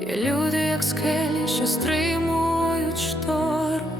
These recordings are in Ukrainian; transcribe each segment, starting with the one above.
Є люди, як скелі, що стримують шторм,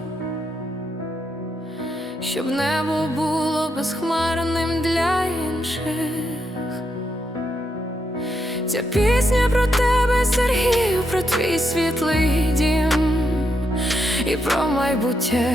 щоб небо було безхмарним для інших. Ця пісня про тебе, Сергію, про твій світлий дім і про майбуття,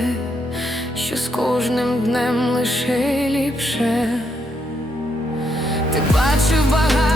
що з кожним днем лише ліпше. Ти бачив багато,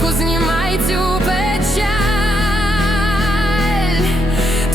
сторінку, знімай цю печаль.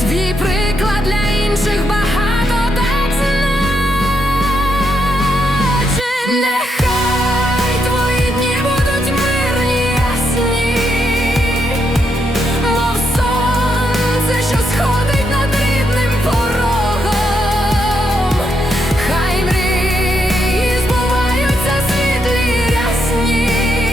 Твій приклад для інших багато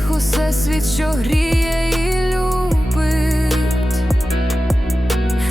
рідних усе світ, що гріє і любить.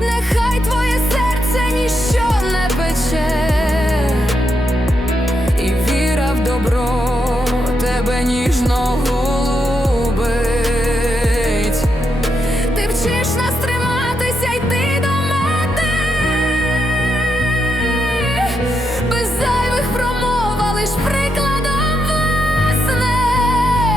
Нехай твоє серце ніщо не пече, і віра в добро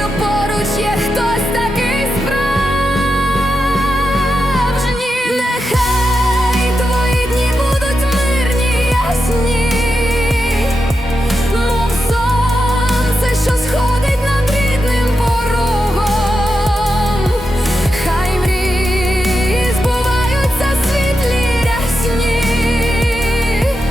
знати, що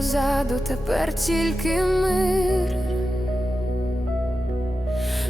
позаду тепер тільки мир.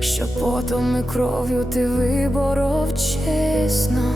Що потом і кров'ю ти виборов чесно,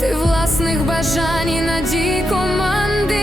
ти власних бажань і надій командир,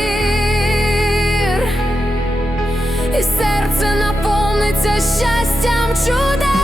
і серце наповниться щастям чудесним.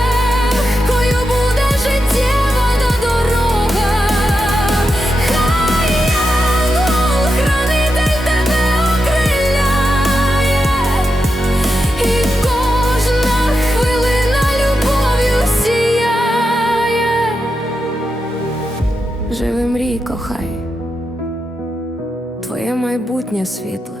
Майбутнє світле.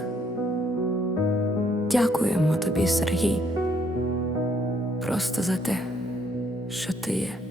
Дякуємо тобі, Сергій, просто за те, що ти є.